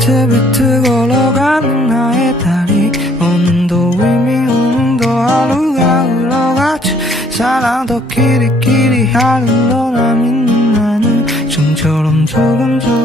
비트비트 걸어가는 나의 다리 오늘도 의미 오늘도 하루가 흘러가지. 사랑도 끼리끼리 하는 너나 믿는 나는 좀처럼 조금 조금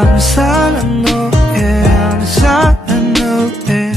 I'm sad, I know it. I'm sad, I know it.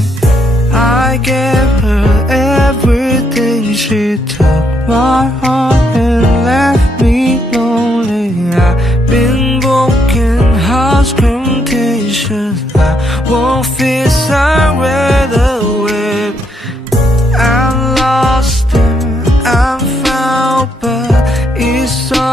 I gave her everything She took my heart and left me lonely I've been broken, house condition. I won't feel sorry I'm lost and I'm found, but it's all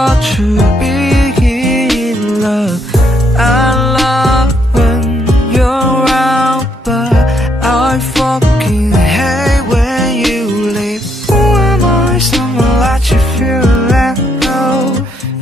when you leave Who am I, someone that you feel let go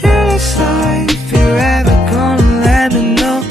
You if you're ever gonna let me know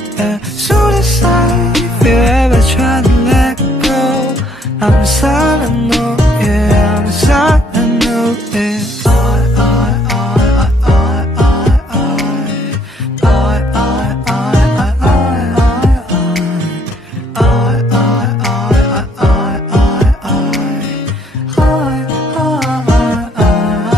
if you ever try to let go. I'm silent